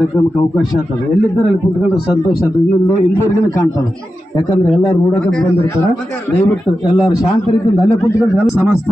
ಕಾರ್ಯಕ್ರಮಕ್ಕೆ ಅವಕಾಶ ಆಗ್ತದೆ. ಎಲ್ಲಿದ್ದಾರೆ ಅಲ್ಲಿ ಕುತ್ಕೊಂಡು ಸಂತೋಷ ಆಗ್ತದೆ. ಇಲ್ಲಿಂದ ಇಲ್ದವ್ರಿಗೂ ಕಾಣ್ತದೆ. ಯಾಕಂದ್ರೆ ಎಲ್ಲರೂ ನೋಡೋಕೆ ಬಂದಿರ್ತಾರೆ. ದಯವಿಟ್ಟು ಎಲ್ಲರೂ ಶಾಂತ ರೀತಿಯಿಂದ ಅಲ್ಲೇ ಕುತ್ಕೊಂಡ್ರೆ ಎಲ್ಲ ಸಮಸ್ತ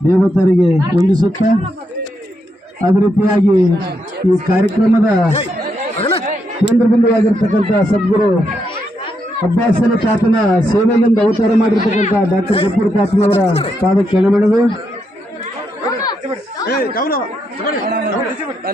ದೇವತರಿಗೆ ವಂದಿಸುತ್ತಾ. ಅದೇ ರೀತಿಯಾಗಿ ಈ ಕಾರ್ಯಕ್ರಮದ ಕೇಂದ್ರ ಬಿಂದುವಾಗಿರ್ತಕ್ಕಂಥ ಸದ್ಗುರು ಅಭ್ಯಾಸನ ತಾತನ ಸೇವೆಯಿಂದ ಅವತಾರ ಮಾಡಿರ್ತಕ್ಕಂಥ ಡಾಕ್ಟರ್ ಗಪ್ಪೂರ್ ತಾತನವರ ಪಾದಕ್ಕೆ ಎಣೆಮೆಣೆದು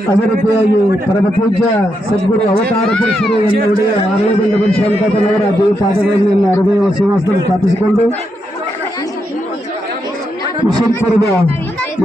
ಅದೇ ರೀತಿಯಾಗಿ ಪರಮ ಪೂಜ್ಯ ಸದ್ಗುರು ಅವತಾರ ಪುರುಷರು ಎನ್ನುವುದೇ ಆರಳಗೊಂಡ ಬನಶಾಂತನವರ ದೇವ ಪಾದಗಳನ್ನು ಇನ್ನು ಸಿಂಹಾಸನ ಸ್ಥಾಪಿಸಿಕೊಂಡು ಕುಶಲ್ಪುರದ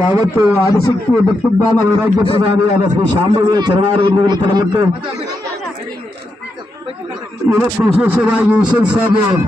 ಯಾವತ್ತು ಆದಿಶಕ್ತಿ ಭಕ್ತಿಜ್ಞಾನ ವೈರಾಗ್ಯ ಪ್ರಧಾನಿಯಾದ ಶ್ರೀ ಶಾಂಭವಿಯ ಚರಣಾರವಿಂದಗಳು ಪರಮಟ್ಟು ಇದಕ್ಕೆ ವಿಶೇಷವಾಗಿ ವಿಶೇಷ ಸಾಹೇಬ್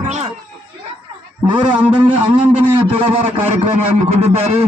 ನೂರ ಹನ್ನೊಂದು ಹನ್ನೊಂದನೆಯ ತುಳವಾರ ಕಾರ್ಯಕ್ರಮ ಹಮ್ಮಿಕೊಂಡಿದ್ದಾರೆ.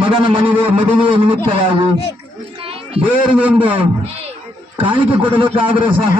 ಮಗನ ಮನೆಗೆ, ಮದುವೆಯ ನಿಮಿತ್ತವಾಗಿ ದೇವರಿಗೆ ಒಂದು ಕಾಣಿಕೆ ಕೊಡಬೇಕಾದ್ರೂ ಸಹ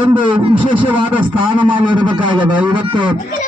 ಒಂದು ವಿಶೇಷವಾದ ಸ್ಥಾನಮಾನ ಇರಬೇಕಾಗದ. ಇವತ್ತು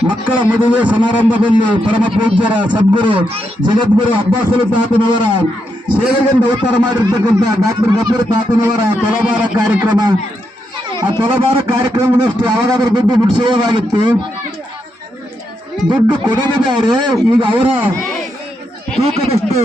ಮಕ್ಕಳ ಮದುವೆ ಸಮಾರಂಭದಲ್ಲಿ ಪರಮ ಪೂಜ್ಯರ ಸದ್ಗುರು ಜಗದ್ಗುರು ಅಬ್ಬಾಸಲಿ ತಾತನವರ ಸೇವೆಗೆಂದು ಅವತಾರ ಮಾಡಿರ್ತಕ್ಕಂಥ ಡಾಕ್ಟರ್ ಗಬ್ಬರ್ ತಾತನವರ ತೊಲಬಾರ ಕಾರ್ಯಕ್ರಮ. ಆ ತೊಲಬಾರ ಕಾರ್ಯಕ್ರಮದಷ್ಟು ಯಾವಾಗಾದ್ರೂ ದುಡ್ಡು ಬಿಡಿಸುವುದಾಗಿತ್ತು ದುಡ್ಡು ಕೊಡದಿದ್ದಾರೆ ಈಗ ಅವರ ತೂಕದಷ್ಟು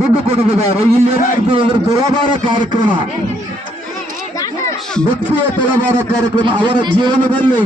ದುಡ್ಡು ಕೊಡದಿದ್ದಾರೆ ಇಲ್ಲಿ ಏನಾಗ್ತದೆ ಅಂದ್ರೆ ತುಲಾಭಾರ ಕಾರ್ಯಕ್ರಮ ಭಕ್ತಿಯ ತಲಭಾರ ಕಾರ್ಯಕ್ರಮ ಅವರ ಜೀವನದಲ್ಲಿ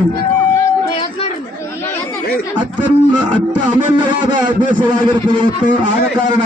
ಅತ್ಯಂತ ಅತ್ಯ ಅಮೂಲ್ಯವಾದ ದೇಶವಾಗಿರುತ್ತದೆ ಇವತ್ತು ಆದ ಕಾರಣ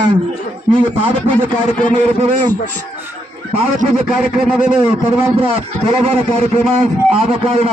ಈಗ ಪಾದಪೂಜೆ ಕಾರ್ಯಕ್ರಮ ಇರುತ್ತದೆ ಪಾದಪೂಜೆ ಕಾರ್ಯಕ್ರಮದಲ್ಲಿ ತದನಂತರ ತಲಭಾರ ಕಾರ್ಯಕ್ರಮ ಆದ ಕಾರಣ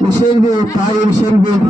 ಹುಷೇನ್ ಬೇಗ್ ತಾಯಿ ಹುಷೇನ್ ಬೇಗ್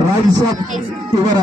ರಾಜ್ ಇವರ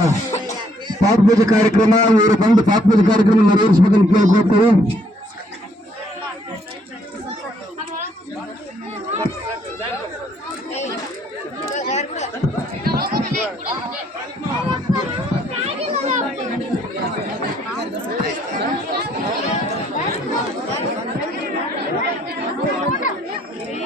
ಪಾಪ ಪೂಜೆ ಕಾರ್ಯಕ್ರಮ ಇವರು ಬಂದು ಪಾಪ ಪೂಜೆ ಕಾರ್ಯಕ್ರಮ ನೆರವೇರಿಸಬೇಕಂತ ಕೇಳ್ಕೊಳ್ತೀವಿ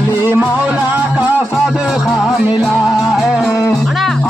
अली मौला का सदका मिला है।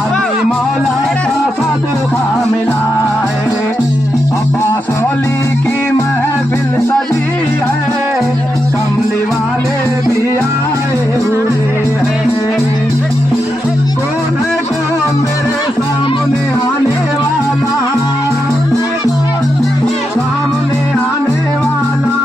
अली मौला का सदका मिला है। अब्बास अली की महफिल सजी है। कमली वाले भी आए हुए हैं। कौन है कौन मेरे सामने आने वाला? सामने आने वाला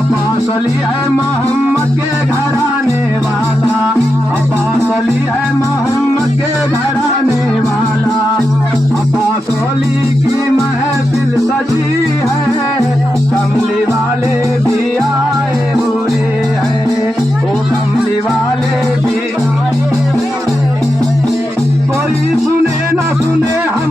अब्बास अली है मोहम्मद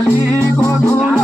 কালী গধুর